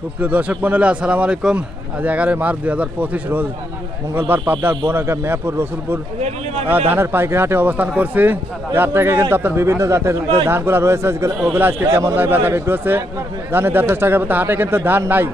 সুপ্রিয় দর্শক মন্ডলী, আসসালামু আলাইকুম। আজ এগারোই মার্চ দুই হাজার পঁচিশ রোজ মঙ্গলবার পাবনার বনগা মেয়াপুর রসুলপুর ধানের পাইকারি হাটে অবস্থান করছি। যার থেকে কিন্তু আপনার বিভিন্ন জাতের যে ধানগুলো রয়েছে ওগুলো আজকে কেমন দামে বেচা বিক্রি হচ্ছে ধানের দেড় টাকার মতো হাটে কিন্তু ধান নাই।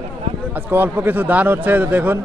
আজকে অল্প কিছু ধান হচ্ছে, দেখুন,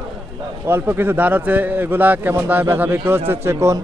অল্প কিছু ধান হচ্ছে, এগুলা কেমন দামে বেচা বিক্রি হচ্ছে, চেকন,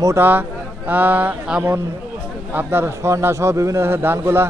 মোটা আমন, আপনার স্বর্ণা বিভিন্ন ধানগুলা।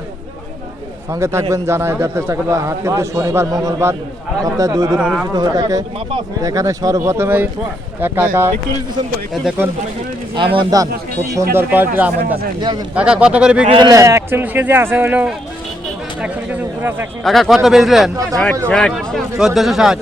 সঙ্গে থাকবেন জানাই দেড় চেষ্টা করব। হাট কিন্তু শনিবার মঙ্গলবার সপ্তাহে দুই দিন অনুষ্ঠিত হয়ে থাকে। এখানে সর্বপ্রথমেই এক কাকা দেখুন আমন ধান খুব সুন্দর কোয়ালিটির আমন ধান। কাকা কত করে বিক্রি করলেন? একচল্লিশ কেজি আছে হলো কাকা কত বেচলেন? ষাট ষাট। চোদ্দশো ষাট।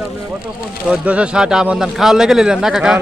চোদ্দশো ষাট আমন ধান। খাওয়ার লেগে নিলেন না কাকা?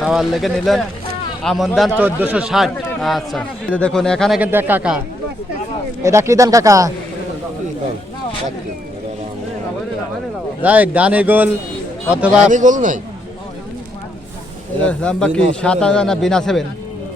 খাওয়ার লেগে। নিলেন। আমন চোদ্দশো ষাট। আচ্ছা। দেখুন এখানে কিন্তু এক কাকা। এটা কি দেন কাকা? যাই ধান এগোল অথবা গোল নাই। লম্বা কি সাত হাজার না বিনা সেভেন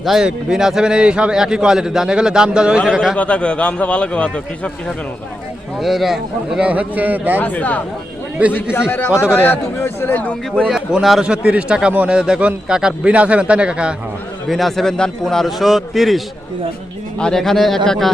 যাই হোক বিনা সেভেন এই সব একই কোয়ালিটির এগুলো দাম দর হয়েছে কাকা। কথা গামছা ভালো কয় কৃষক কৃষকের মতো। এরা এরা হচ্ছে দাম বেশি কিছু। কত করে? পনেরোশো তিরিশ টাকা মনে। দেখুন কাকার বিনা সেভেন তাই না কাকা? বিনা সেভেন ধান পনেরোশো তিরিশ। আর এখানে এক কাকা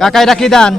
কাকা এটা কি ধান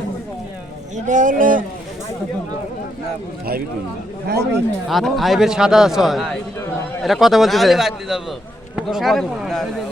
আর হাইব্রিড সাদা ছয়। এটা কত বলতেছে?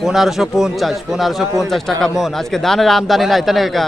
পনেরোশো পঞ্চাশ পনেরোশো পঞ্চাশ টাকা মন। আজকে ধানের আমদানি নাই তাই কাকা?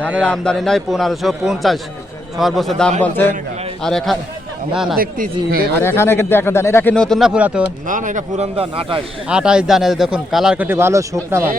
ধানের আমদানি নাই পনেরোশো পঞ্চাশ। সর্বোচ্চ দাম বলছে। আর এখানে না না। আর এখানে কিন্তু একটা ধান এটা কি নতুন না পুরাতন? না না এটা পুরান দান ধান দেখুন কালার কটি ভালো শুকনা মাল।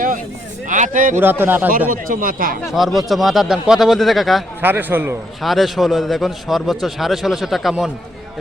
পুরাতন আঠাশ সর্বোচ্চ মাথা। সর্বোচ্চ মাথার দাম। কত বলতেছে কাকা? সাড়ে ষোলো। সাড়ে ষোলো। দেখুন সর্বোচ্চ সাড়ে ষোলোশো টাকা মন।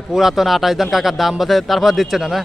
পুরাতন আঠাশ ধান কাকার দাম বলছে তারপর দিচ্ছে না না?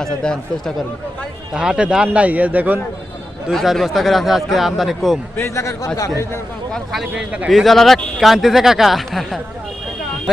আচ্ছা দেন চেষ্টা করেন। তা হাটে ধান নাই। এ দেখুন দুই চার বস্তা করে আছে আজকে আমদানি কম। আজকে। পিজালারা কানতেছে কাকা।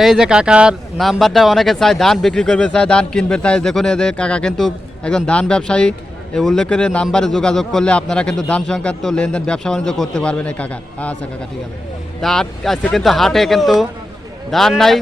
এই যে কাকার নাম্বারটা অনেকে চায় ধান বিক্রি করবে চায় ধান কিনবে চায় দেখুন এই যে কাকা কিন্তু একজন ধান ব্যবসায়ী। উল্লেখ করে নাম্বারে যোগাযোগ করলে আপনারা কিন্তু ধান সংক্রান্ত লেনদেন, ব্যবসা বাণিজ্য করতে পারবেন এই কাকা। আচ্ছা কাকা, ঠিক আছে। তা আজকে কিন্তু হাটে কিন্তু ধান নাই,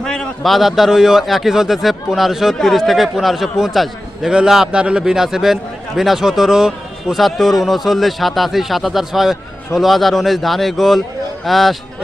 বাজার দর ওই একই চলতেছে, পনেরোশো তিরিশ থেকে পনেরোশো পঞ্চাশ। যেগুলো আপনার হলো বিনা সেভেন, বিনা সতেরো, পঁচাত্তর, উনচল্লিশ, সাতাশি, সাত হাজার ছয়, ষোলো হাজার উনিশ ধানের গোল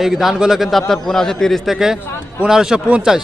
এই ধানগুলো কিন্তু আপনার পনেরোশো তিরিশ থেকে পনেরোশো পঞ্চাশ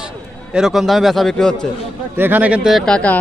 এরকম দামে বেচা বিক্রি হচ্ছে। তো এখানে কিন্তু কাকা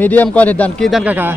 মিডিয়াম কোয়ালিটির ধান। কী ধান কাকা?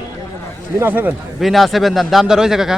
দিন আসবেন বিনা সেভেন ধান দাম দর হয়েছে কাকা?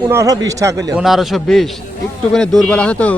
পনেরোশো বিশ টাকা করলে পনেরোশো বিশ। একটুখানি দুর্বল আছে তো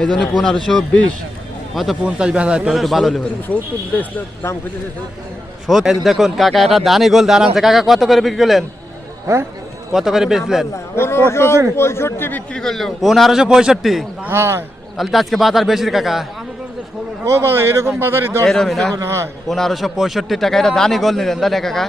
এই জন্য পনেরোশো বিশ। হয়তো পঞ্চাশ বেচা যায় একটু ভালো হলে দাম সত্যি দেখুন কাকা এটা দানি গোল দান আনছে। কাকা কত করে বিক্রি করলেন? হ্যাঁ? কত করে বেচলেন? পঁয়ষট্টি বিক্রি করল। পনেরোশো পঁয়ষট্টি? হ্যাঁ। তাহলে তো আজকে বাজার বেশি কাকা। ও বাবা এরকম বাজারে দশ না? পনেরোশো পঁয়ষট্টি টাকা এটা দানি গোল নিলেন কাকা?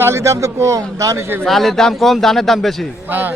চালির দাম তো কম দান হিসেবে। চালের দাম কম ধানের দাম বেশি। হ্যাঁ।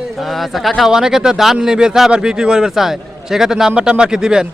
আচ্ছা কাকা অনেকে তো ধান নিবে চায় আবার বিক্রি করবে চায়। সেক্ষেত্রে নাম্বার টাম্বার কি দিবেন?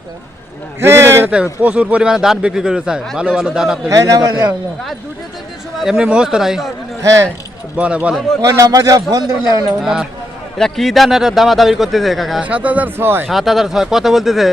প্রচুর পরিমাণে ধান বিক্রি করবে চায়। ভালো ভালো ধান আপনি এমনি মুহূর্ত নাই? হ্যাঁ। বলে বলেন। ওই নাম্বার যা ফোন দিলে এটা কি দান এটা দামা দাবি করতেছে কাকা? সাত হাজার ছয়। সাত হাজার ছয় কত বলতেছে?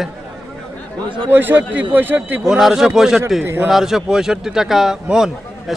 পঁয়ষট্টি পঁয়ষট্টি পনেরোশো পঁয়ষট্টি পনেরোশো পঁয়ষট্টি টাকা মন।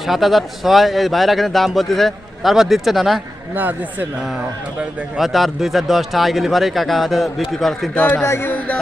সাত হাজার ছয় এই বাইরে এখানে দাম বলতেছে। তারপর দিচ্ছে না না? না দিচ্ছে না। আর দুই চার দশটা আই গেলি পারে কাকা হয়তো বিক্রি করার চিন্তা ভাবনা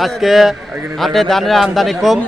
আজকে হাটে ধানের আমদানি কম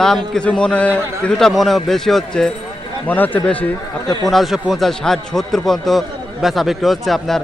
দাম কিছু মনে কিছুটা মনে বেশি হচ্ছে মনে হচ্ছে বেশি। আপনার পনেরোশো পঞ্চাশ ষাট সত্তর পর্যন্ত বেচা বিক্রি হচ্ছে আপনার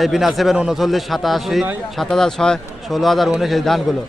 এই বিনা সেভেন উনচল্লিশ সাতাশি সাত হাজার ছয় ষোলো হাজার উনিশ এই ধানগুলো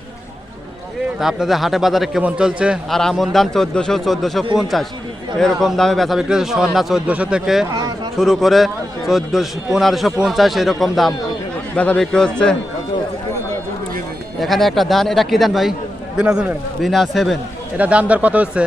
তা আপনাদের হাটে বাজারে কেমন চলছে? আর আমন দাম চোদ্দোশো চোদ্দোশো পঞ্চাশ। এরকম দামে বেচা বিক্রি হচ্ছে সন্না চোদ্দোশো থেকে শুরু করে চোদ্দোশো পনেরোশো পঞ্চাশ এরকম দাম বেচা বিক্রি হচ্ছে। এখানে একটা ধান এটা কি ধান ভাই? বিনা দেবেন বিনা সেভেন। এটা দাম দর কত হচ্ছে?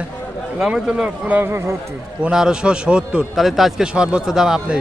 পনেরোশো সত্তর। তাহলে তো আজকে সর্বোচ্চ দাম আপনি।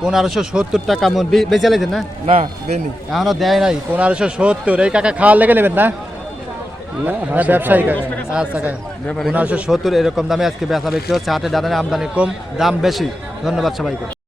পনেরোশো সত্তর টাকা মন বেচে লাইছেন না? না দেনি এখনও দেয় নাই। পনেরোশো সত্তর। এই কাকা খাওয়ার লেগে নেবেন না, ব্যবসায়ী আচ্ছা কাকা পনেরোশো সত্তর এরকম দামে আজকে বেচা বিক্রি হচ্ছে। হাটে দাদানে আমদানি কম দাম বেশি। ধন্যবাদ সবাইকে।